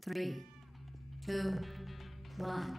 Three, two, one.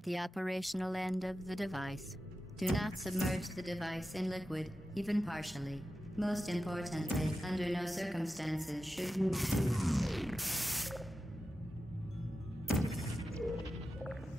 At the operational end of the device. Do not submerge the device in liquid, even partially. Most importantly, under no circumstances should you.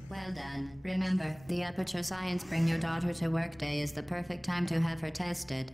Well done. Remember, the Aperture Science Bring Your Daughter to Work Day is the perfect time to have her tested.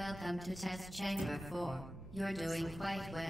Welcome to Test Chamber 4. You're doing quite well.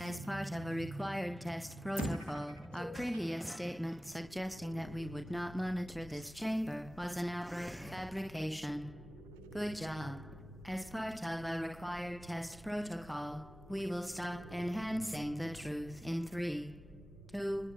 As part of a required test protocol, our previous statement suggesting that we would not monitor this chamber was an outright fabrication. Good job. As part of a required test protocol, we will stop enhancing the truth in three, two,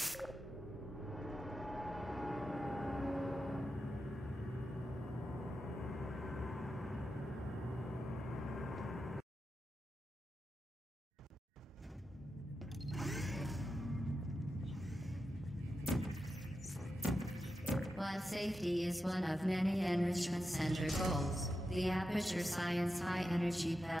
While safety is one of many Enrichment Center goals, the Aperture Science High Energy Bell.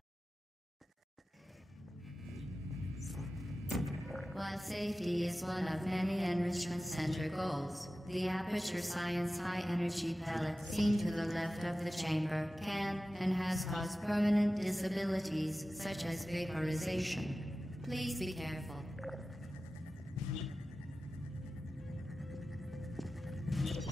While safety is one of many Enrichment Center goals, the Aperture Science High Energy pellet seen to the left of the chamber can and has caused permanent disabilities such as vaporization. Please be careful.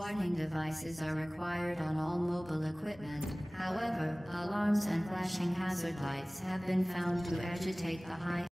Warning devices are required on all mobile equipment. However, alarms and flashing hazard lights have been found to agitate the high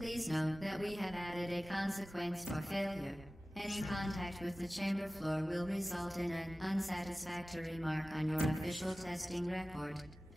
Please note that we have added a consequence for failure. Any contact with the chamber floor will result in an unsatisfactory mark on your official testing record,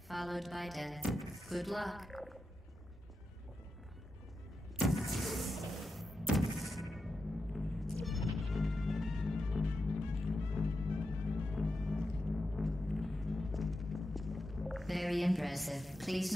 followed by death. Good luck.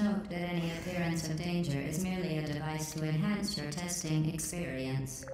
Note that any appearance of danger is merely a device to enhance your testing experience.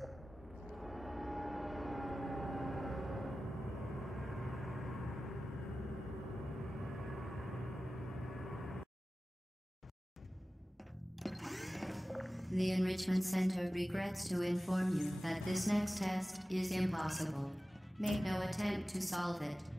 The Enrichment Center regrets to inform you that this next test is impossible. Make no attempt to solve it.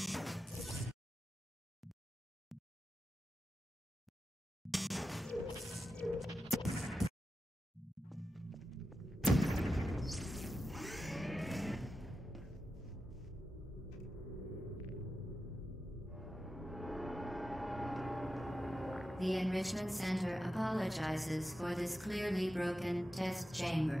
The Enrichment Center apologizes for this clearly broken test chamber.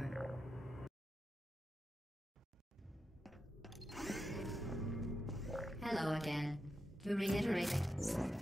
Hello again. To reiterate,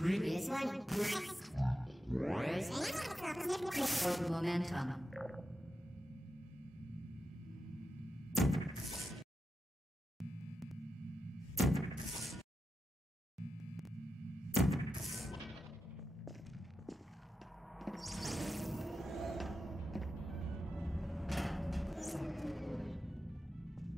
previous one. For momentum.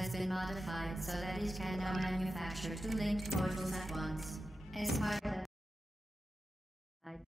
Has been modified so that it can now manufacture two linked portals at once. As part of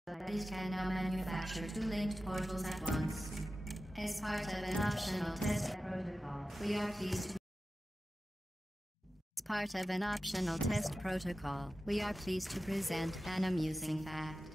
that it can now manufacture two linked portals at once. As part of an optional test protocol, we are pleased to as part of an optional test protocol, we are pleased to present an amusing fact.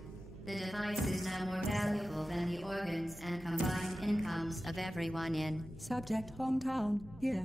The device is now more valuable than the organs and combined incomes of everyone in Subject hometown, here.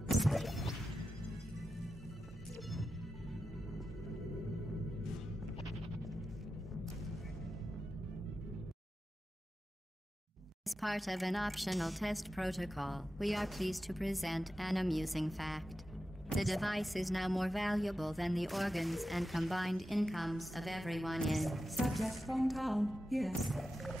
As part of an optional test protocol, we are pleased to present an amusing fact. The device is now more valuable than the organs and combined incomes of everyone in Subject hometown, here. Now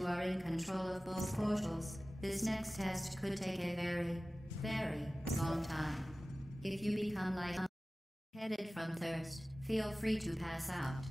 you are in control of both portals, this next test could take a very, very long time. If you become lightheaded from thirst, feel free to pass out.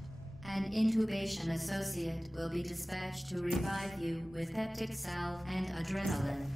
An intubation associate will be dispatched to revive you with peptic salve and adrenaline.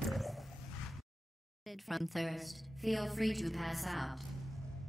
Headed from thirst, feel free to pass out.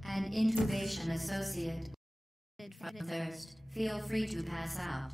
An intubation associate from thirst, feel free to pass out.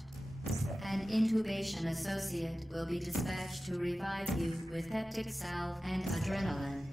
An intubation associate will be dispatched to revive you with peptic salve and adrenaline.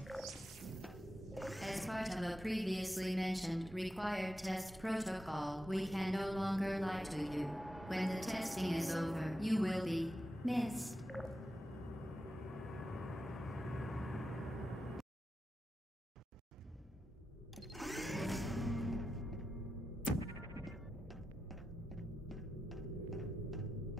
As part of a previously mentioned required test protocol, we can no longer lie to you. When the testing is over, you will be missed.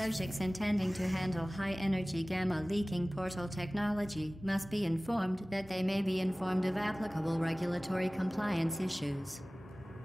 Subjects intending to handle high energy gamma leaking portal technology must be informed that they may be informed of applicable regulatory compliance issues.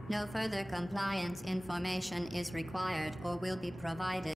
No further compliance information is required or will be provided.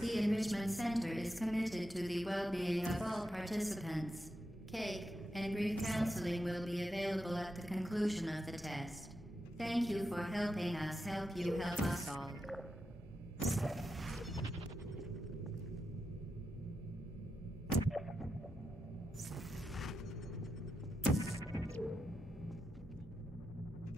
The Enrichment Center is committed to the well-being of all participants. Cake and brief counseling will be available at the conclusion of the test. Thank you for helping us help you help us all.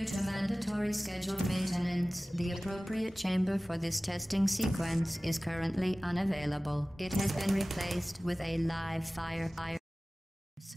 Due to mandatory scheduled maintenance, the appropriate chamber for this testing sequence is currently unavailable. It has been replaced with a live fire fire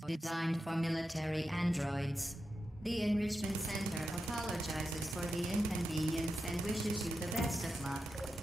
designed for military androids. The Enrichment Center apologizes for the inconvenience and wishes you the best of luck.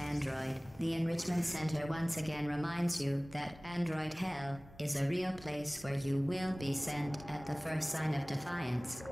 Android. The Enrichment Center once again reminds you that Android Hell is a real place where you will be sent at the first sign of defiance.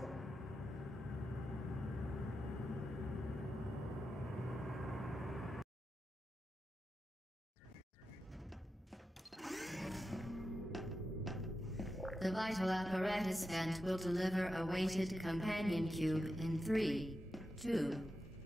The vital apparatus vent will deliver a weighted companion cube in three, two,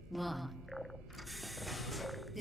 one.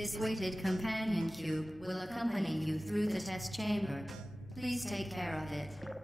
This weighted companion cube will accompany you through the test chamber. Please take care of it.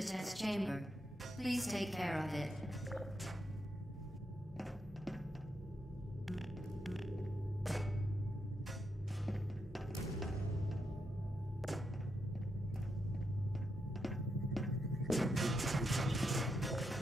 The test chamber. Please take care of it.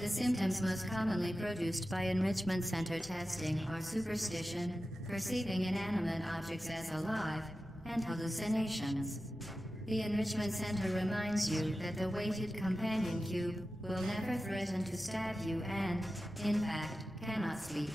The symptoms most commonly produced by enrichment center testing are superstition, perceiving inanimate objects as alive, and hallucinations. The Enrichment Center reminds you that the weighted companion cube will never threaten to stab you and, in fact, cannot sleep.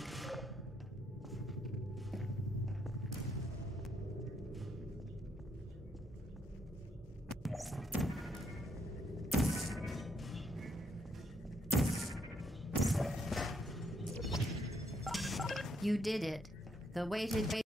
You did it. The weighted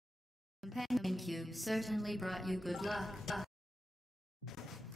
companion cube certainly brought you good luck.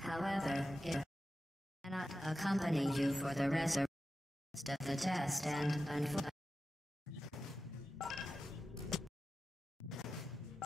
However, it cannot accompany you for the rest of the test and unfortunately.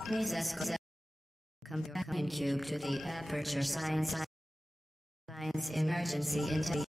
Please escort Companion cube to the Aperture Science Science Emergency Intel.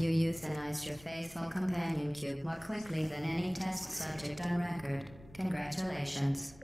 You euthanized your faithful companion cube more quickly than any test subject on record. Congratulations.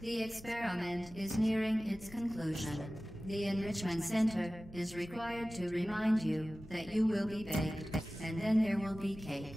The experiment is nearing its conclusion. The Enrichment Center is required to remind you that you will be baked, and then there will be cake.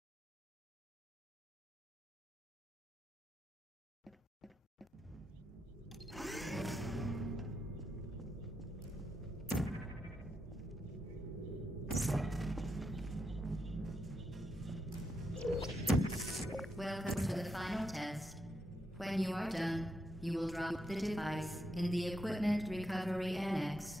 When you are done, you will drop the device in the Equipment Recovery Annex.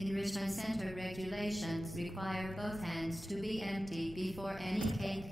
Enrichment Center regulations require both hands to be empty before any cake.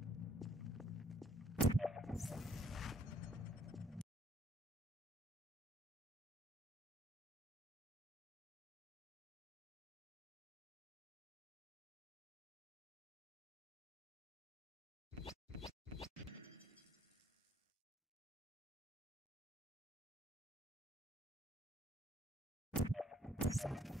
Target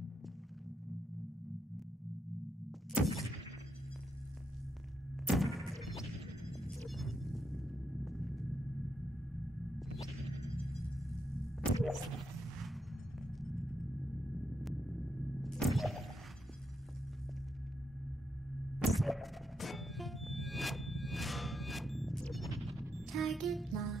lost. Firing.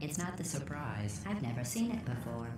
It's not the surprise. I've never seen it before.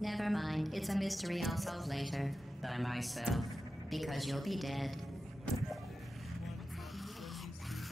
Never mind. It's a mystery I'll solve later. By myself. Because you'll be dead.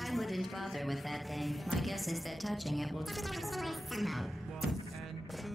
I wouldn't bother with that thing. My guess is that touching it will.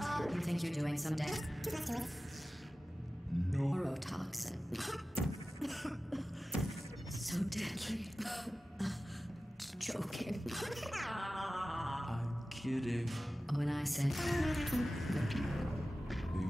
Oh, you think you're doing some death? Neurotoxin. so deadly. Joking. I'm kidding. When I said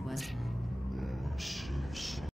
was